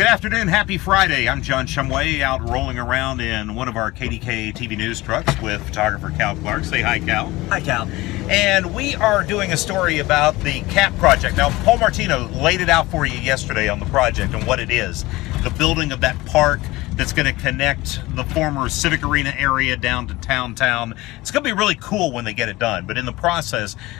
Good afternoon, happy Friday. I'm John Shumway out rolling around in one of our KDKA TV news trucks with photographer Cal Clark. Say hi, Cal. Hi, Cal. And we are doing a story about the CAP project. Now, Paul Martino laid it out for you yesterday on the project and what it is. The building of that park that's going to connect the former Civic Arena area down to Downtown. It's going to be really cool when they get it done, but in the process,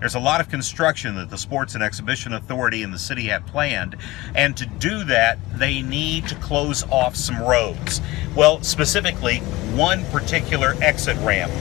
there's a lot of construction that the Sports and Exhibition Authority and the city have planned. And to do that, they need to close off some roads. Well, specifically, one particular exit ramp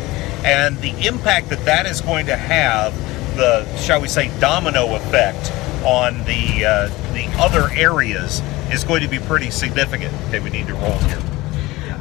and the impact that that is going to have the shall we say domino effect on the uh, the other areas is going to be pretty significant that we need to roll here.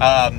Um,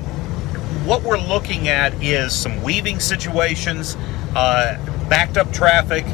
what we're looking at is some weaving situations uh, backed up traffic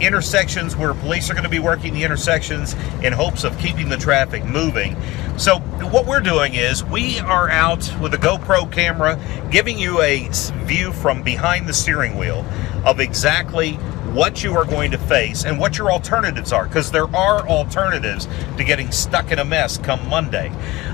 intersections where police are going to be working the intersections in hopes of keeping the traffic moving. So what we're doing is we are out with a GoPro camera giving you a view from behind the steering wheel of exactly what you are going to face and what your alternatives are because there are alternatives to getting stuck in a mess come Monday.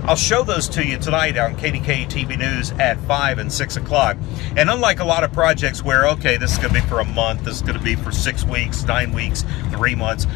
I'll show those to you tonight on KDKA TV News at 5 and 6 o'clock. And unlike a lot of projects where, okay, this is going to be for a month, this is going to be for six weeks, nine weeks, three months,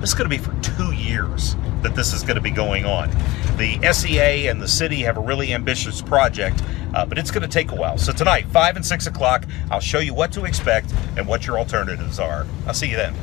this is going to be for two years that this is going to be going on. The SEA and the city have a really ambitious project, uh, but it's going to take a while. So tonight, 5 and 6 o'clock, I'll show you what to expect and what your alternatives are. I'll see you then.